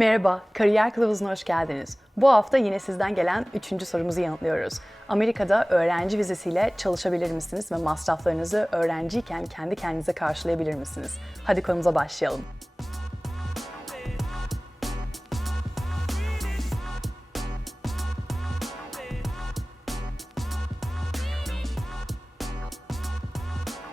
Merhaba, Kariyer Kılavuzu'na hoş geldiniz. Bu hafta yine sizden gelen üçüncü sorumuzu yanıtlıyoruz. Amerika'da öğrenci vizesiyle çalışabilir misiniz ve masraflarınızı öğrenciyken kendi kendinize karşılayabilir misiniz? Hadi konumuza başlayalım.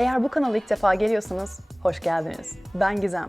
Eğer bu kanala ilk defa geliyorsanız hoş geldiniz. Ben Gizem.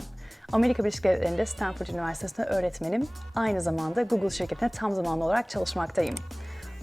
Amerika Birleşik Devletleri'nde Stanford Üniversitesi'nde öğretmenim. Aynı zamanda Google şirketine tam zamanlı olarak çalışmaktayım.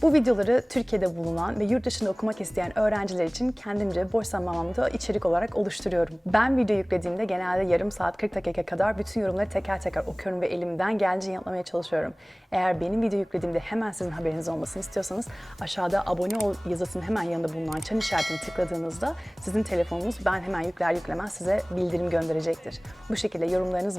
Bu videoları Türkiye'de bulunan ve yurt dışında okumak isteyen öğrenciler için kendimce boş zamanımda içerik olarak oluşturuyorum. Ben video yüklediğimde genelde yarım saat 40 dakika kadar bütün yorumları teker teker okuyorum ve elimden gelince yanıtlamaya çalışıyorum. Eğer benim video yüklediğimde hemen sizin haberiniz olmasını istiyorsanız aşağıda abone ol yazısının hemen yanında bulunan çan işaretini tıkladığınızda sizin telefonunuz ben hemen yükler yüklemez size bildirim gönderecektir. Bu şekilde yorumlarınız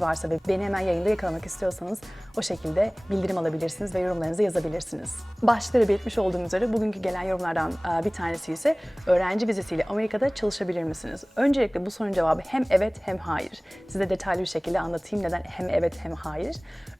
varsa ve beni hemen yayında yakalamak istiyorsanız o şekilde bildirim alabilirsiniz ve yorumlarınızı yazabilirsiniz. Başları belirtmiş olduğum üzere bugünkü gelen yorumlardan e, bir tanesi ise öğrenci vizesiyle Amerika'da çalışabilir misiniz? Öncelikle bu sorunun cevabı hem evet hem hayır. Size detaylı bir şekilde anlatayım neden hem evet hem hayır.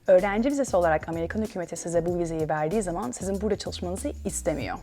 Öğrenci vizesi olarak Amerikan hükümeti size bu vizeyi verdiği zaman sizin burada çalışmanızı istemiyor.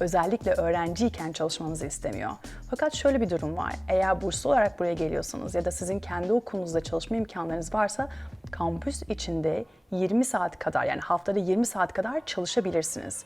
Özellikle öğrenciyken çalışmanızı istemiyor. Fakat şöyle bir durum var. Eğer burslu olarak buraya geliyorsanız ya da sizin kendi okulunuzda çalışma imkanlarınız varsa kampüs içinde 20 saat kadar yani haftada 20 saat kadar çalışabilirsiniz.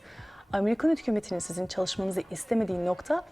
Amerikan hükümetinin sizin çalışmanızı istemediği nokta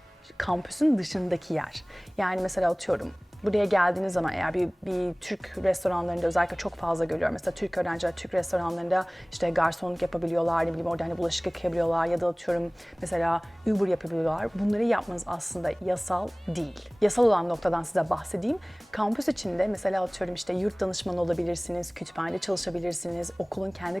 kampüsün dışındaki yer. Yani mesela atıyorum buraya geldiğiniz zaman eğer bir, bir Türk restoranlarında özellikle çok fazla görüyorum. Mesela Türk öğrenciler Türk restoranlarında işte garsonluk yapabiliyorlar, ne bileyim orada hani bulaşık yıkayabiliyorlar ya da atıyorum mesela Uber yapabiliyorlar. Bunları yapmanız aslında yasal değil. Yasal olan noktadan size bahsedeyim. Kampüs içinde mesela atıyorum işte yurt danışmanı olabilirsiniz, kütüphanede çalışabilirsiniz, okulun kendi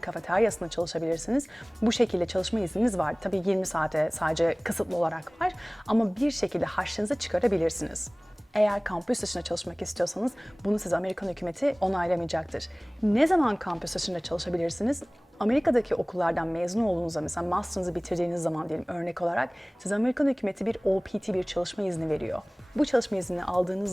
kafeteryasında çalışabilirsiniz. Bu şekilde çalışma izniniz var. Tabii 20 saate sadece kısıtlı olarak var ama bir şekilde harçlığınızı çıkarabilirsiniz. Eğer kampüs dışında çalışmak istiyorsanız bunu size Amerikan hükümeti onaylamayacaktır. Ne zaman kampüs dışında çalışabilirsiniz? Amerika'daki okullardan mezun olduğunuzda mesela master'ınızı bitirdiğiniz zaman diyelim örnek olarak size Amerikan hükümeti bir OPT bir çalışma izni veriyor. Bu çalışma iznini aldığınız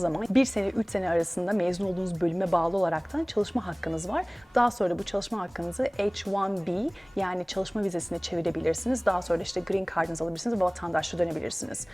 zaman bir sene 3 sene arasında mezun olduğunuz bölüme bağlı olaraktan çalışma hakkınız var. Daha sonra bu çalışma hakkınızı H-1B yani çalışma vizesine çevirebilirsiniz. Daha sonra işte green card'ınızı alabilirsiniz ve vatandaşlığa dönebilirsiniz.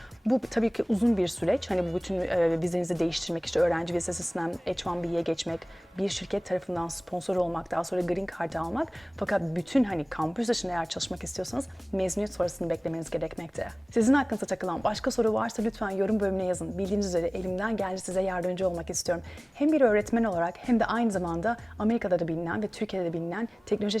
Bu tabii ki uzun bir süreç. Hani bu bütün e, vizenizi değiştirmek, işte öğrenci vizesinden H-1B'ye geçmek, bir şirket tarafından sponsor olmak, daha sonra green card almak. Fakat bütün hani kampüs dışında eğer çalışmak istiyorsanız mezuniyet sonrasını beklemeniz gerekmekte. Sizin aklınıza takılan başka soru varsa lütfen yorum bölümüne yazın. Bildiğiniz üzere elimden geldi size yardımcı olmak istiyorum. Hem bir öğretmen olarak hem de aynı zamanda Amerika'da da bilinen ve Türkiye'de de bilinen teknoloji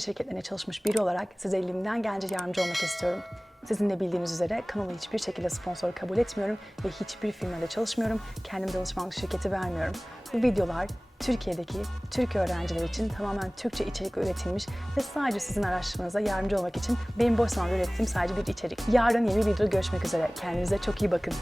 şirketlerine çalışmış biri olarak size elimden gelince yardımcı olmak istiyorum. Sizin de bildiğiniz üzere kanalı hiçbir şekilde sponsor kabul etmiyorum ve hiçbir firmayla çalışmıyorum. Kendim danışmanlık şirketi vermiyorum. Bu videolar Türkiye'deki Türk öğrenciler için tamamen Türkçe içerik üretilmiş ve sadece sizin araştırmanıza yardımcı olmak için benim boş zamanda ürettiğim sadece bir içerik. Yarın yeni bir videoda görüşmek üzere. Kendinize çok iyi bakın.